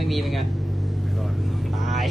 ไม่มีเป็นไงไม่รอดตาย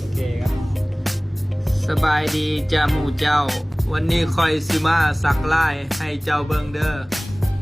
โอเคครับ สบายดีจ้าหมูเจ้า วันนี้คอยซิมาสักไล่ให้เจ้าเบิงเดอร์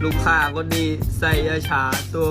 ลูกค้าคนนี้ใส่ยาชาตัว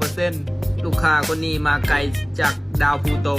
95%ลูกค้าคนนี้มาไกลจากดาวพลูโต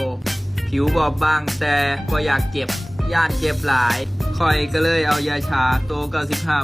ผิวบอบบางแต่ก็อยากเจ็บ ย่านเจ็บหลายคอยก็เลยเอายาชาตัว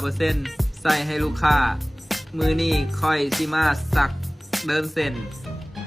95%ใส่ให้ลูกค้า มือนี้คอยซิมาสักเดินเส้น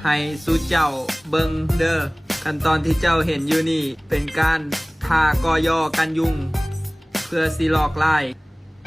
ให้สู้เจ้าเบิงเดอร์ขั้นตอนที่เจ้าเห็นอยู่นี่ เป็นการทากอยอกันยุง เพื่อซีลอกลาย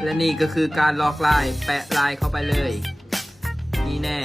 และนี่ก็คือการลอกลาย แปะลายเข้าไปเลย นี่แน่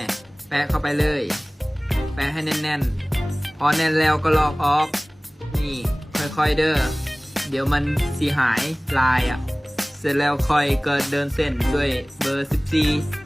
แปะเข้าไปเลย แปะให้แน่นๆ พอแน่นแล้วก็ลอกออก นี่ ค่อยๆเดอ้อเดี๋ยวมันสีหายลายอะ่ะ เสร็จแล้วค่อยเกิดเดินเส้นด้วยเบอร์ 14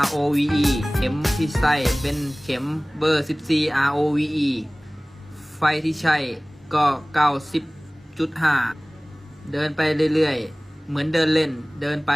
R O V E เข็มที่ใส่เป็นเข็มเบอร์ 14 R O V E ไฟที่ใช่ก็ 90.5 เดินไปเรื่อยๆ เหมือนเดินเล่น เดินไป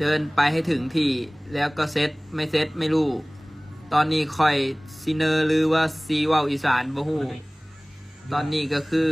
เดินไปให้ถึงที่ แล้วก็เซตไม่เซตไม่รู้ ตอนนี้คอยซีเนอร์หรือว่าซีเวาอีสานบ่ฮู้ตอนนี้ก็คือ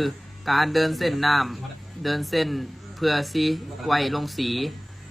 การเดินเส้นน้ำเดินเส้นเพื่อซีไวลงสี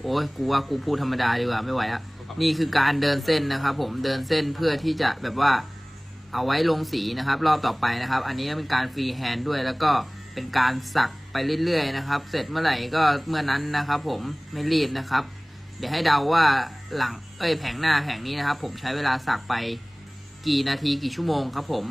โอ้ยกูว่ากูพูดธรรมดาดีกว่าไม่ไหวอะนี่คือการเดินเส้นนะครับ ผมเดินเส้นเพื่อที่จะแบบว่าเอาไว้ลงสีนะครับ รอบต่อไปนะครับ อันนี้เป็นการฟรีแฮนด์ด้วย แล้วก็เป็นการสักไปเรื่อยๆนะครับ เสร็จเมื่อไหร่ก็เมื่อนั้นนะครับ ผมไม่รีบนะครับ เดี๋ยวให้เดาว่าหลังเอ้ยแผงหน้าแผงนี้นะครับ ผมใช้เวลาสักไปกี่นาทีกี่ชั่วโมงครับผม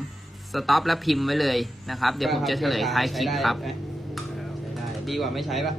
สต็อปแล้วพิมพ์ไว้เลยนะครับ เดี๋ยวผมจะเฉลยท้ายคลิปครับใช้ได้ดีกว่าไม่ใช้ปะ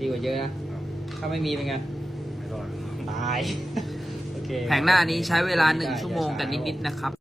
ดีกว่าเยอะนะ ถ้าไม่มีเป็นไง ไม่รอด ตาย โอเค แผงหน้านี้ใช้เวลาหนึ่งชั่วโมงกันนิด ๆ นะครับ